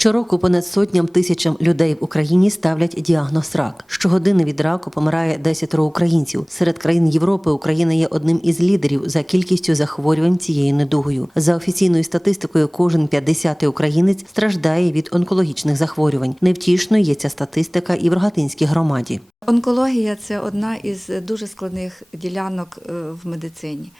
Щороку понад сотням тисячам людей в Україні ставлять діагноз рак. Щогодини від раку помирає 10 українців. Серед країн Європи Україна є одним із лідерів за кількістю захворювань цією недугою. За офіційною статистикою, кожен 50-й українець страждає від онкологічних захворювань. Невтішною є ця статистика і в Рогатинській громаді. Онкологія це одна із дуже складних ділянок е, в медицині.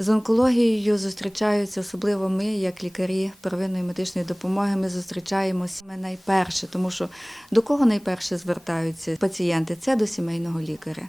З онкологією зустрічаються, особливо ми, як лікарі первинної медичної допомоги, ми зустрічаємося найперше, тому що до кого найперше звертаються пацієнти? Це до сімейного лікаря.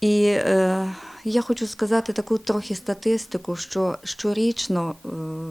І е, я хочу сказати таку трохи статистику, що щорічно е,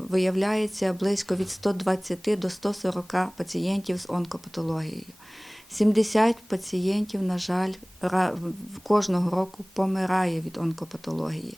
виявляється близько від 120 до 140 пацієнтів з онкопатологією. 70 пацієнтів, на жаль, кожного року помирає від онкопатології.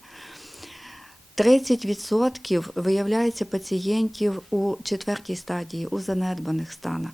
30% виявляється пацієнтів у четвертій стадії, у занедбаних станах.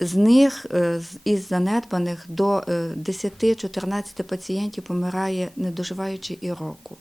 З них е, із занедбаних до е, 10-14 пацієнтів помирає, не доживаючи і року.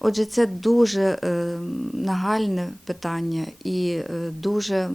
Отже, це дуже е, нагальне питання і е, дуже е,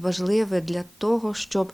важливе для того, щоб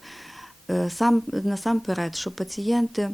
е, сам насамперед, щоб пацієнти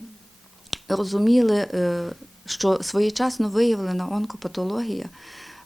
розуміли, е, що своєчасно виявлена онкопатологія,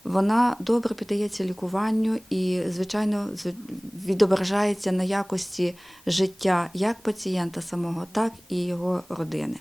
вона добре піддається лікуванню і, звичайно, відображається на якості життя як пацієнта самого, так і його родини.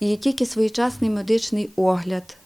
І тільки своєчасний медичний огляд,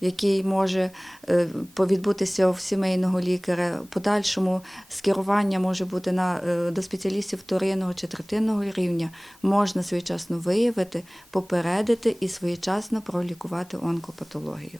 який може е, відбутися у сімейного лікаря, подальшому скерування може бути на, е, до спеціалістів вторинного чи третинного рівня, можна своєчасно виявити, попередити і своєчасно пролікувати онкопатологію.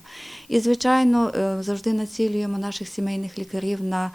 І, звичайно, е, завжди націлюємо наших сімейних лікарів на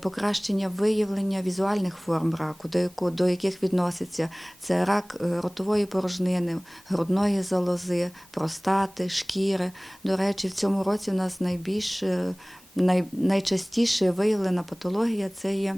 покращення виявлення візуальних форм раку, до, яких відноситься це рак е, ротової порожнини, грудної залози, простати, шкіри. До речі, в цьому році у нас найбільш е, най, найчастіше виявлена патологія це є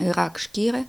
рак шкіри,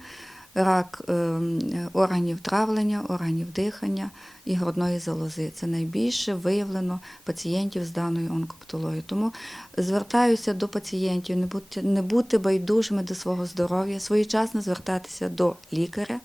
рак ем, органів травлення, органів дихання і грудної залози. Це найбільше виявлено пацієнтів з даною онкопатологією. Тому звертаюся до пацієнтів, не бути, не бути байдужими до свого здоров'я, своєчасно звертатися до лікаря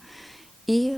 і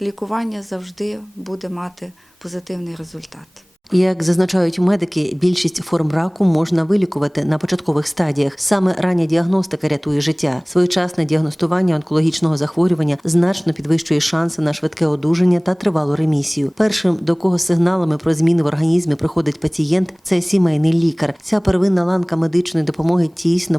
лікування завжди буде мати позитивний результат. Як зазначають медики, більшість форм раку можна вилікувати на початкових стадіях. Саме рання діагностика рятує життя. Своєчасне діагностування онкологічного захворювання значно підвищує шанси на швидке одужання та тривалу ремісію. Першим, до кого сигналами про зміни в організмі приходить пацієнт, це сімейний лікар. Ця первинна ланка медичної допомоги тісно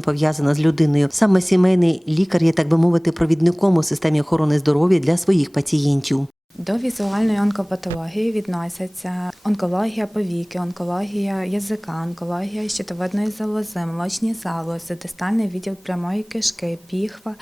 пов'язана з людиною. Саме сімейний лікар є, так би мовити, провідником у системі охорони здоров'я для своїх пацієнтів. До візуальної онкопатології відносяться онкологія повіки, онкологія язика, онкологія щитовидної залози, молочні залози, дистальний відділ прямої кишки, піхва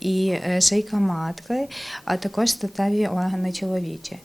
і е, шийка матки, а також статеві органи чоловічі.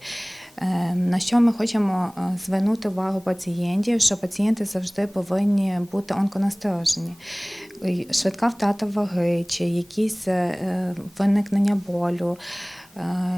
Е, На що ми хочемо е, звернути увагу пацієнтів, що пацієнти завжди повинні бути онконасторожені. Швидка втрата ваги чи якісь е, виникнення болю.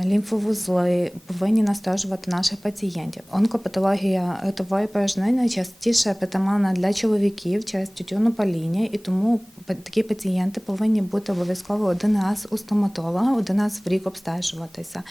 Лімфовузли повинні настежувати наших пацієнтів. Онкопатологія ротової порожнини частіше притаманна для чоловіків через тютюнопаління, і тому такі пацієнти повинні бути обов'язково один раз у стоматолога, один раз в рік обстежуватися.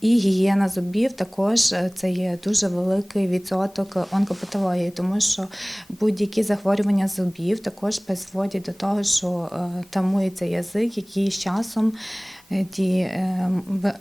І гігієна зубів також е, це є дуже великий відсоток онкопатології, тому що будь-які захворювання зубів також призводять до того, що е, тамується язик, який з часом е, ті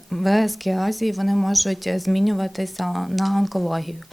виразки Азії вони можуть змінюватися на онкологію.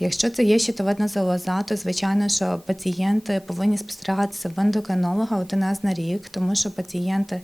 Якщо це є щитовидна залоза, то звичайно, що пацієнти повинні спостерігатися в ендокринолога один раз на рік, тому що пацієнти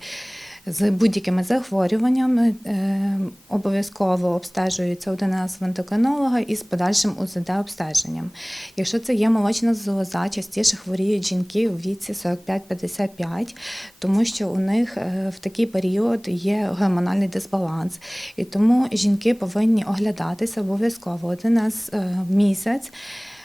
з будь-якими захворюваннями е, обов'язково обстежуються один раз в ендокринолога і з подальшим УЗД обстеженням. Якщо це є молочна залоза, частіше хворіють жінки у віці 45-55, тому що у них е, в такий період є гормональний дисбаланс. І тому жінки повинні оглядатися обов'язково один раз в місяць.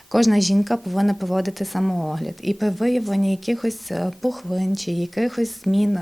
Кожна жінка повинна проводити самоогляд. І при виявленні якихось е, пухлин чи якихось змін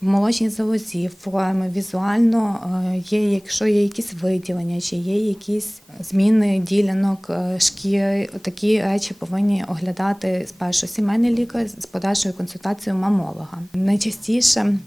в молочній залозі, форми, візуально е, є, якщо є якісь виділення, чи є якісь зміни ділянок е, шкіри, такі речі повинні оглядати спершу сімейний лікар з подальшою консультацією мамолога. Найчастіше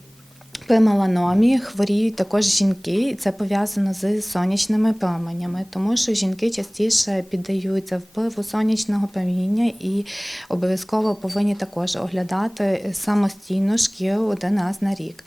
меланомі хворіють також жінки, і це пов'язано з сонячними променями, тому що жінки частіше піддаються впливу сонячного проміння і обов'язково повинні також оглядати самостійно шкіру один раз на рік.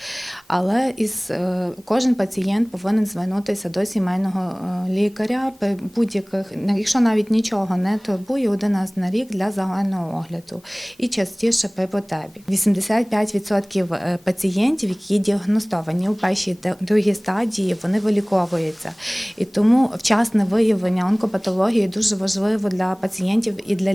Але із е, кожен пацієнт повинен звернутися до сімейного е, лікаря при будь-яких, якщо навіть нічого не турбує, один раз на рік для загального огляду і частіше при потребі. 85% е, пацієнтів, які діагностовані у першій та другій стадії, вони виліковуються. І тому вчасне виявлення онкопатології дуже важливо для пацієнтів і для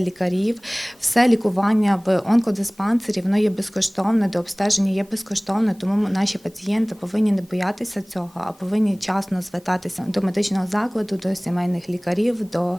лікарів. Все лікування в онкодиспансері воно є безкоштовне, до обстеження є безкоштовне, тому наші пацієнти повинні не боятися цього, а повинні вчасно звертатися до медичного закладу, до сімейних лікарів, до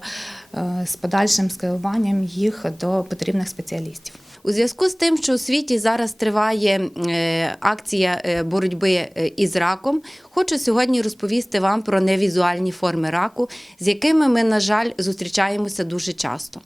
е, з подальшим скеруванням їх до потрібних спеціалістів. У зв'язку з тим, що у світі зараз триває е, акція е, боротьби е, із раком, хочу сьогодні розповісти вам про невізуальні форми раку, з якими ми, на жаль, зустрічаємося дуже часто.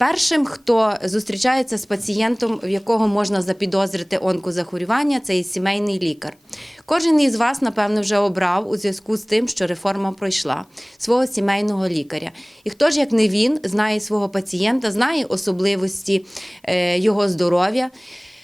Першим, хто зустрічається з пацієнтом, в якого можна запідозрити онкозахворювання, це і сімейний лікар. Кожен із вас, напевно, вже обрав у зв'язку з тим, що реформа пройшла свого сімейного лікаря. І хто ж, як не він, знає свого пацієнта, знає особливості е, його здоров'я.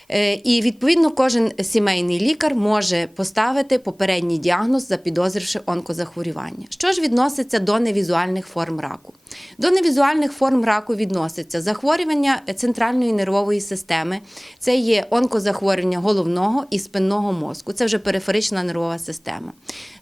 Е, І відповідно кожен сімейний лікар може поставити попередній діагноз, запідозривши онкозахворювання. Що ж відноситься до невізуальних форм раку? До невізуальних форм раку відноситься захворювання центральної нервової системи, це є онкозахворювання головного і спинного мозку, це вже периферична нервова система.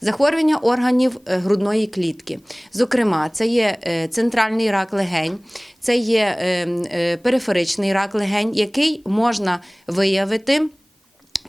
Захворювання органів е, грудної клітки. Зокрема, це є е, центральний рак легень, це є е, е, периферичний рак легень, який можна виявити.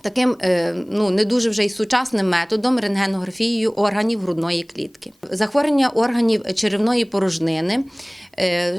Таким е, ну не дуже вже й сучасним методом рентгенографією органів грудної клітки. Захворювання органів черевної порожнини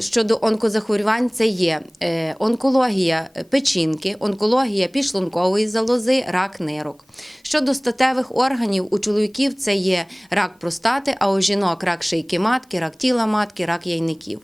щодо онкозахворювань це є е, онкологія печінки, онкологія підшлункової залози, рак нирок. Щодо статевих органів у чоловіків це є рак простати, а у жінок рак шийки матки, рак тіла матки, рак яйників.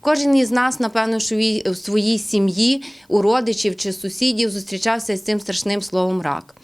Кожен із нас, напевно, що в своїй сім'ї, у родичів чи сусідів зустрічався з цим страшним словом рак.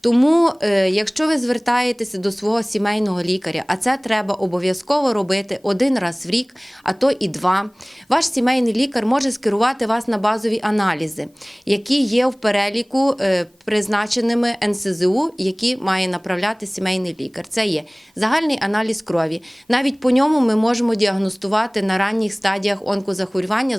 Тому, е, якщо ви звертаєтеся до свого сімейного лікаря, а це треба обов'язково робити один раз в рік, а то і два, ваш сімейний лікар може скерувати вас на базові аналізи, які є в переліку е, призначеними НСЗУ, які має направляти сімейний лікар. Це є загальний аналіз крові. Навіть по ньому ми можемо діагностувати на ранніх стадіях онкозахворювання,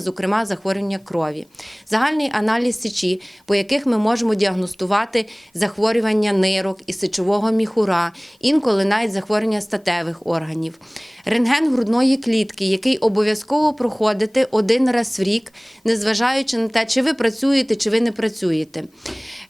зокрема захворювання крові. Загальний аналіз сечі, по яких ми можемо діагностувати захворювання нирок і сечового міхура, інколи навіть захворювання статевих органів. Рентген грудної клітки, який обов'язково проходити один раз в рік, незважаючи на те, чи ви працюєте, чи ви не працюєте.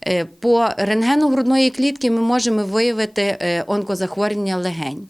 Е, По рентгену грудної клітки ми можемо виявити е, онкозахворювання легень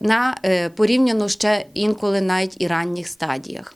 на е, порівняно ще інколи навіть і ранніх стадіях.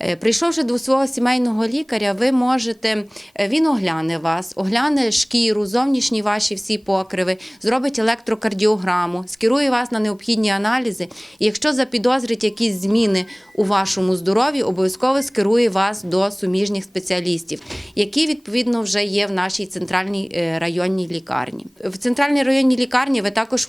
Е, Прийшовши до свого сімейного лікаря, ви можете, е, він огляне вас, огляне шкіру, зовнішні ваші всі покриви, зробить електрокардіограму, скерує вас на необхідні аналізи. І якщо запідозрить якісь зміни у вашому здоров'ї, обов'язково скерує вас до суміжних спеціалістів, які відповідно вже є в нашій центральній е, районній лікарні. В центральній районній лікарні ви також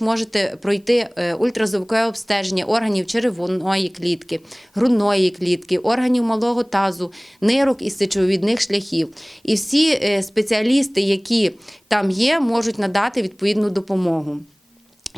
можете пройти ультразвукове обстеження органів черевної клітки, грудної клітки, органів малого тазу, нирок і сечовідних шляхів. І всі е, спеціалісти, які там є, можуть надати відповідну допомогу.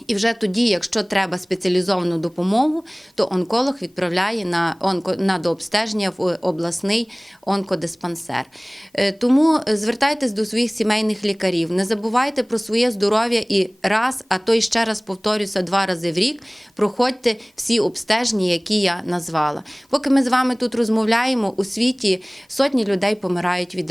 І вже тоді, якщо треба спеціалізовану допомогу, то онколог відправляє на онко на дообстеження в обласний онкодиспансер. Е, Тому звертайтесь до своїх сімейних лікарів. Не забувайте про своє здоров'я і раз, а то і ще раз повторюся, два рази в рік проходьте всі обстеження, які я назвала. Поки ми з вами тут розмовляємо, у світі сотні людей помирають від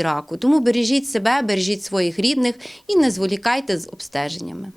раку. Тому бережіть себе, бережіть своїх рідних і не зволікайте з обстеженнями.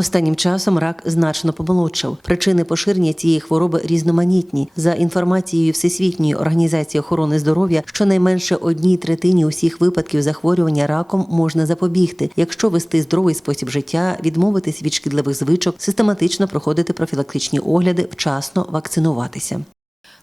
Останнім часом рак значно помолодшав. Причини поширення цієї хвороби різноманітні. За інформацією Всесвітньої організації охорони здоров'я, щонайменше одній третині усіх випадків захворювання раком можна запобігти, якщо вести здоровий спосіб життя, відмовитись від шкідливих звичок, систематично проходити профілактичні огляди, вчасно вакцинуватися.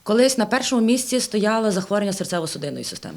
Колись на першому місці стояло захворювання серцево-судинної системи.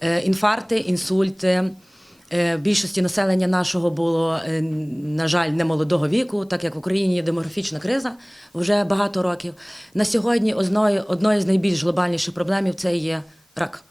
Е, Інфаркти, інсульти. Е, більшості населення нашого було, е, на жаль, не молодого віку, так як в Україні є демографічна криза вже багато років. На сьогодні одною з найбільш глобальніших проблем це є рак.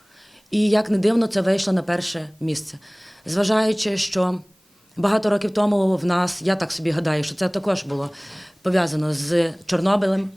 І як не дивно, це вийшло на перше місце. Зважаючи, що багато років тому в нас, я так собі гадаю, що це також було пов'язано з Чорнобилем,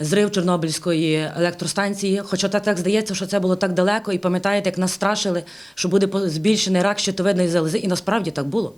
зрив Чорнобильської електростанції. Хоча так, здається, що це було так далеко, і пам'ятаєте, як нас страшили, що буде збільшений рак щитовидної залози, і насправді так було.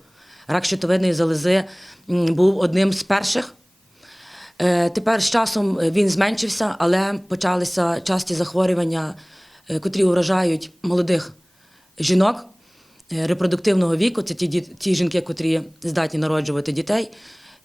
Рак щитовидної залози був одним з перших. Е, Тепер з часом він зменшився, але почалися часті захворювання, е, котрі уражають молодих жінок е, репродуктивного віку. Це ті, ті жінки, котрі здатні народжувати дітей.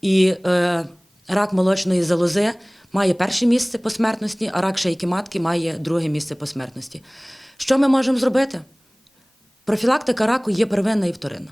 І е, рак молочної залози має перше місце по смертності, а рак шийки матки має друге місце по смертності. Що ми можемо зробити? Профілактика раку є первинна і вторинна.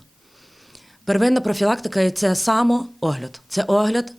Первинна профілактика це самоогляд. Це огляд,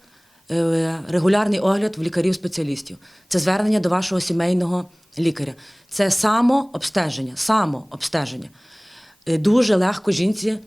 е, регулярний огляд в лікарів-спеціалістів. Це звернення до вашого сімейного лікаря. Це самообстеження. Самообстеження. Е, Дуже легко жінці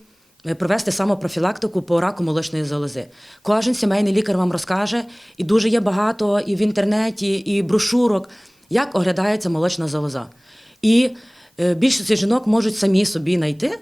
провести самопрофілактику по раку молочної залози. Кожен сімейний лікар вам розкаже, і дуже є багато і в інтернеті, і брошурок, як оглядається молочна залоза. І е, більшість жінок можуть самі собі знайти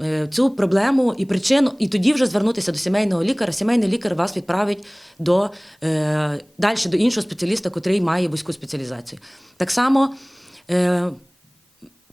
е, цю проблему і причину, і тоді вже звернутися до сімейного лікаря. Сімейний лікар вас відправить до е, далі до іншого спеціаліста, котрий має вузьку спеціалізацію. Так само е,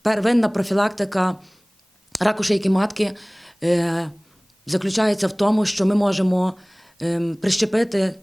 первинна профілактика раку шийки матки е, заключається в тому, що ми можемо е, прищепити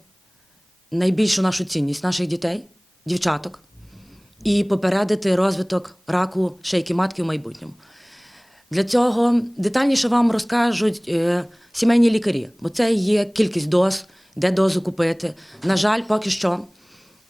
найбільшу нашу цінність наших дітей, дівчаток, і попередити розвиток раку шийки матки в майбутньому. Для цього детальніше вам розкажуть е, сімейні лікарі, бо це є кількість доз, де дозу купити. На жаль, поки що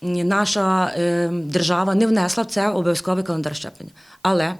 наша е, держава не внесла в це обов'язковий календар щеплення. Але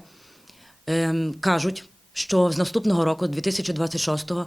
е, кажуть, що з наступного року, 2026-го,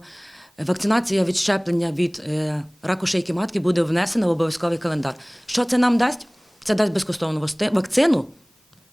вакцинація від щеплення від е, раку шийки матки буде внесена в обов'язковий календар. Що це нам дасть? Це дасть безкоштовну вакцину,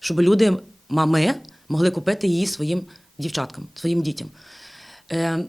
щоб люди, мами, могли купити її своїм дівчаткам, своїм дітям. Е,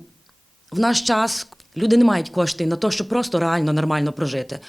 в наш час люди не мають коштів на те, щоб просто реально нормально прожити.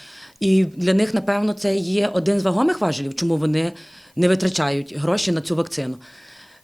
І для них, напевно, це є один з вагомих важелів, чому вони не витрачають гроші на цю вакцину.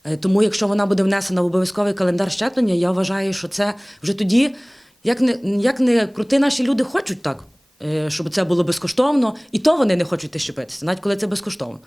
Е, Тому, якщо вона буде внесена в обов'язковий календар щеплення, я вважаю, що це вже тоді, як не, як не крути, наші люди хочуть так, е, щоб це було безкоштовно, і то вони не хочуть щепитися, навіть коли це безкоштовно.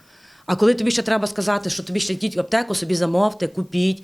А коли тобі ще треба сказати, що тобі ще йдіть в аптеку, собі замовте, купіть,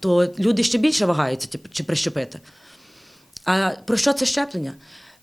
то люди ще більше вагаються чи- прищепити. А про що це щеплення?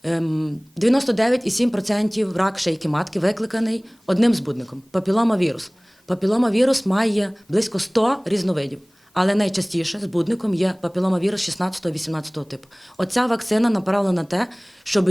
Ем, 99,7% рак шийки матки викликаний одним збудником папіломавірус. Папіломавірус має близько 100 різновидів, але найчастіше збудником є папіломавірус 16-18 типу. Оця вакцина направлена на те, щоб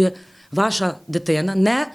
ваша дитина не,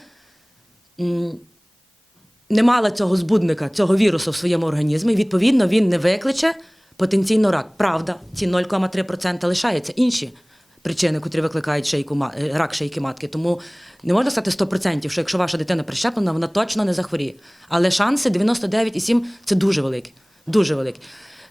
не мала цього збудника, цього вірусу в своєму організмі. Відповідно, він не викличе потенційно рак. Правда, ці 0,3% лишаються інші причини, котрі викликають шийку, ма- е, рак шийки матки. Тому не можна сказати 100%, що якщо ваша дитина прищеплена, вона точно не захворіє. Але шанси 99,7 – це дуже великі. Дуже великі.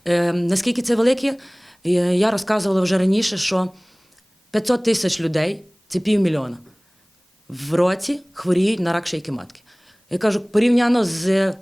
Е, наскільки це великі, е, я розказувала вже раніше, що 500 тисяч людей це півмільйона в році хворіють на рак шийки матки. Я кажу, порівняно з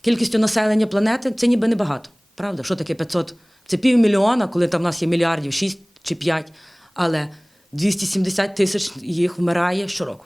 кількістю населення планети, це ніби небагато. Правда? Що таке 500? Це півмільйона, коли там в нас є мільярдів, 6 чи 5, але 270 тисяч їх вмирає щороку.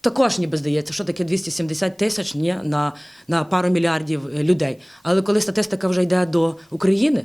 Також ніби здається, що таке 270 тисяч ні, на, на пару мільярдів е, людей. Але коли статистика вже йде до України,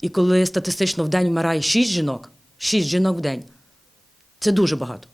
і коли статистично в день вмирає 6 жінок, 6 жінок в день, це дуже багато.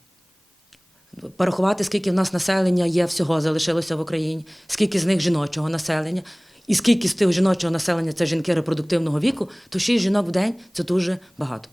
Порахувати, скільки в нас населення є всього залишилося в Україні, скільки з них жіночого населення, і скільки з тих жіночого населення це жінки репродуктивного віку, то 6 жінок в день це дуже багато.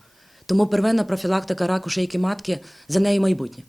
Тому первинна профілактика раку шийки матки за нею майбутнє.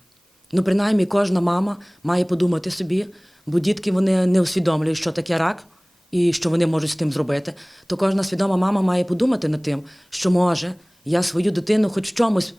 Ну, принаймні, кожна мама має подумати собі, бо дітки вони не усвідомлюють, що таке рак і що вони можуть з тим зробити. То кожна свідома мама має подумати над тим, що може я свою дитину хоч в чомусь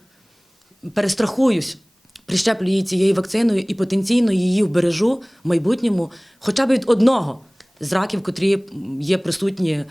перестрахуюсь, прищеплю її цією вакциною і потенційно її вбережу в майбутньому хоча б від одного з раків, котрі є присутні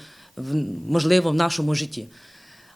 можливо в нашому житті.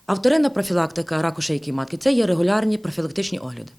А вторинна профілактика раку шийки матки це є регулярні профілактичні огляди.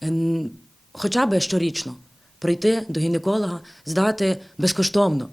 Ем, Хоча б щорічно прийти до гінеколога, здати безкоштовно.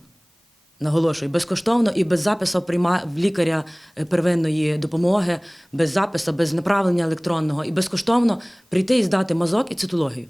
Наголошую, безкоштовно і без запису прийма лікаря е, первинної допомоги, без запису, без направлення електронного, і безкоштовно прийти і здати мазок і цитологію.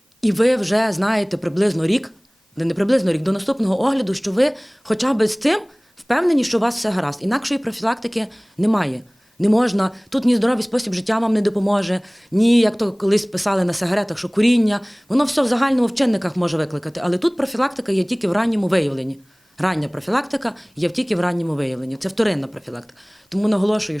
І ви вже знаєте приблизно рік, не приблизно рік, до наступного огляду, що ви хоча б з тим впевнені, що у вас все гаразд. Інакшої профілактики немає. Не можна, тут ні здоровий спосіб життя вам не допоможе, ні, як то колись писали на сигаретах, що куріння, воно все в загальному в чинниках може викликати. Але тут профілактика є тільки в ранньому виявленні. Рання профілактика є тільки в ранньому виявленні. Це вторинна профілактика. Тому наголошую,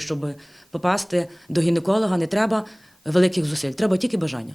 щоб попасти до гінеколога, не треба великих зусиль, треба тільки бажання.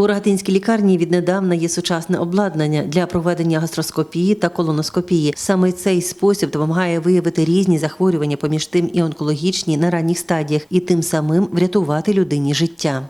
У Рогатинській лікарні віднедавна є сучасне обладнання для проведення гастроскопії та колоноскопії. Саме цей спосіб допомагає виявити різні захворювання, поміж тим і онкологічні на ранніх стадіях, і тим самим врятувати людині життя.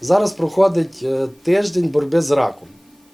Зараз проходить е, тиждень боротьби з раком,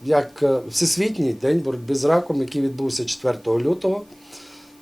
як е, Всесвітній день боротьби з раком, який відбувся 4 лютого.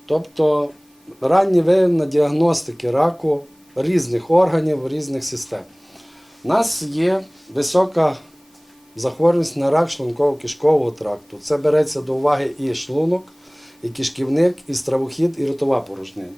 Тобто ранні виявлення діагностики раку різних органів, різних систем. У нас є висока захворюваність на рак шлунково-кишкового тракту. Це береться до уваги і шлунок, і кишківник, і стравохід, і ротова порожнина.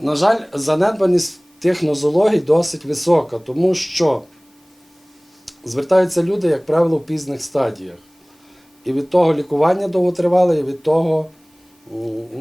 На жаль, занедбаність тих нозологій досить висока, тому що звертаються люди, як правило, в пізних стадіях. І від того лікування довготривале, і від того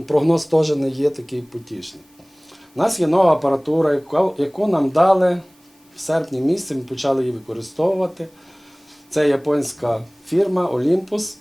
прогноз теж не є такий потішний. У нас є нова апаратура, яку нам дали в серпні місяці, ми почали її використовувати. Це японська фірма Olympus,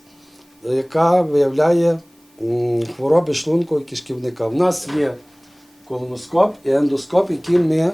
яка виявляє хвороби шлунку і кишківника. У нас є колоноскоп і ендоскоп, яким ми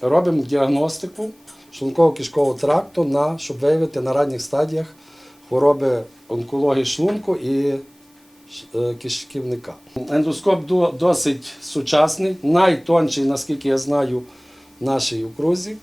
робимо діагностику шлунково-кишкового тракту, на, щоб виявити на ранніх стадіях хвороби онкології шлунку і е, кишківника. Ендоскоп досить сучасний, найтонший, наскільки я знаю, нашій окрузі.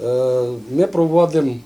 Е, Ми проводимо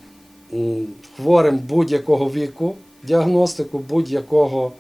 хворим будь-якого віку діагностику, будь-якого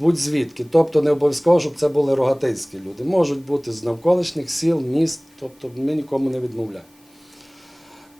будь-звідки. Тобто не обов'язково, щоб це були рогатинські люди. Можуть бути з навколишніх сіл, міст, тобто ми нікому не відмовляємо.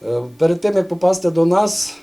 Е, Перед тим, як попасти до нас,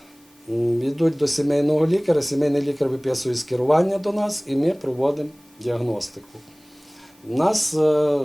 йдуть до сімейного лікаря, сімейний лікар виписує скерування до нас і ми проводимо діагностику. У нас е,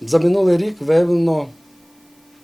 за минулий рік виявлено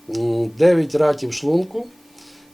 9 раків шлунку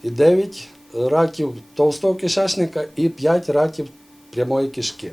і 9 раків товстого кишечника і 5 раків прямої кишки.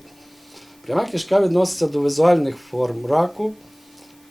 Пряма кишка відноситься до візуальних форм раку,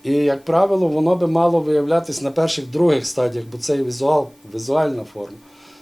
і, як правило, воно би мало виявлятися на перших других стадіях, бо це візуал, візуальна форма.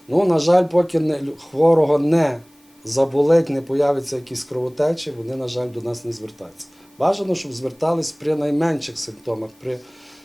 Ну, на жаль, поки не, хворого не заболить, не появиться якісь кровотечі, вони, на жаль, до нас не звертаються. Бажано, щоб звертались при найменших симптомах, при,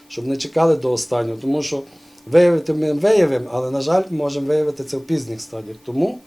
щоб не чекали до останнього, тому що виявити ми виявимо, але, на жаль, можемо виявити це в пізніх стадіях. Тому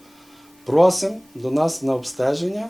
просимо до нас на обстеження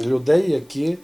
людей, які е,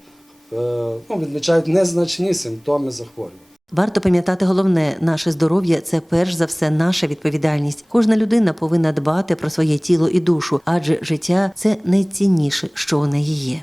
ну, відмічають незначні симптоми захворювання. Варто пам'ятати головне, наше здоров'я це перш за все наша відповідальність. Кожна людина повинна дбати про своє тіло і душу, адже життя це найцінніше, що у неї є.